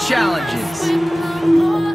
challenges.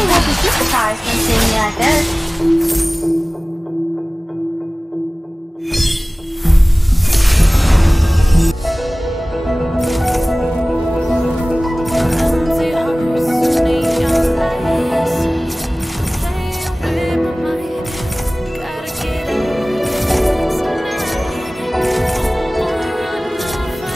think I should be surprised when seeing me like this.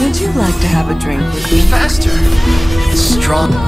Would you like to have a drink with me? Faster. stronger.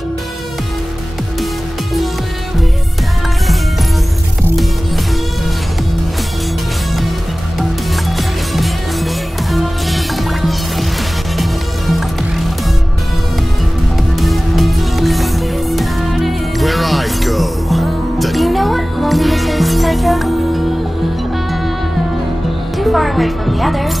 far away from the others.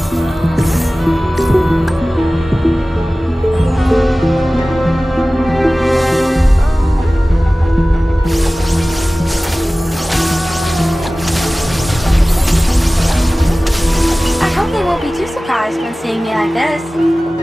surprised when seeing me like this.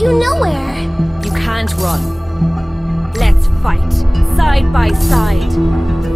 you nowhere. You can't run. Let's fight, side by side.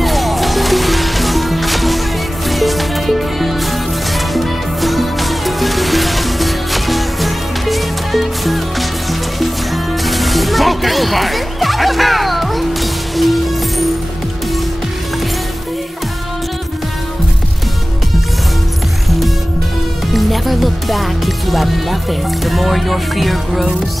fear grows,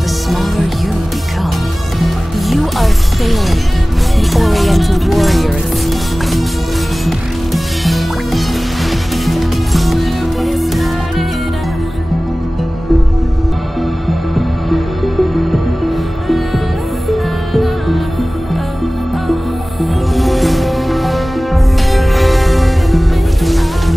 the smaller you become. You are failing. the Oriental warrior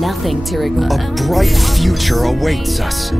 nothing to regret. A bright future awaits us.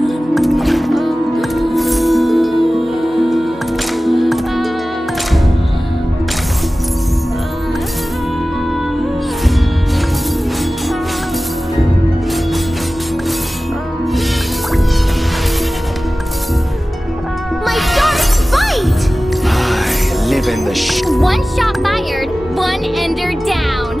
the sh. One shot fired, one ender down.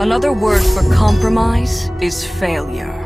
Another word for compromise is failure.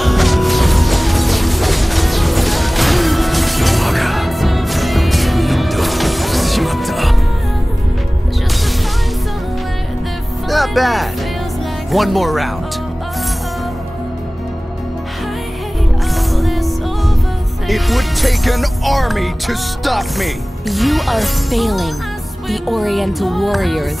It would take an army to stop me. You are failing the Oriental Warriors.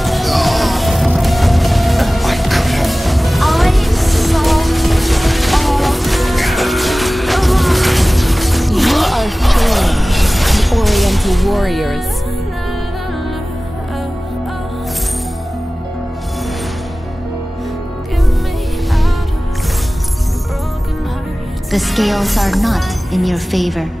scales are not in your favor.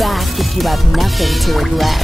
back if you have nothing to regret.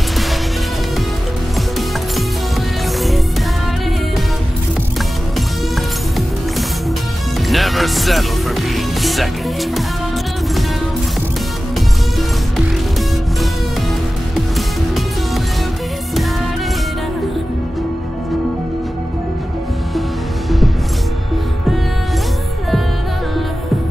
Never settle for being second.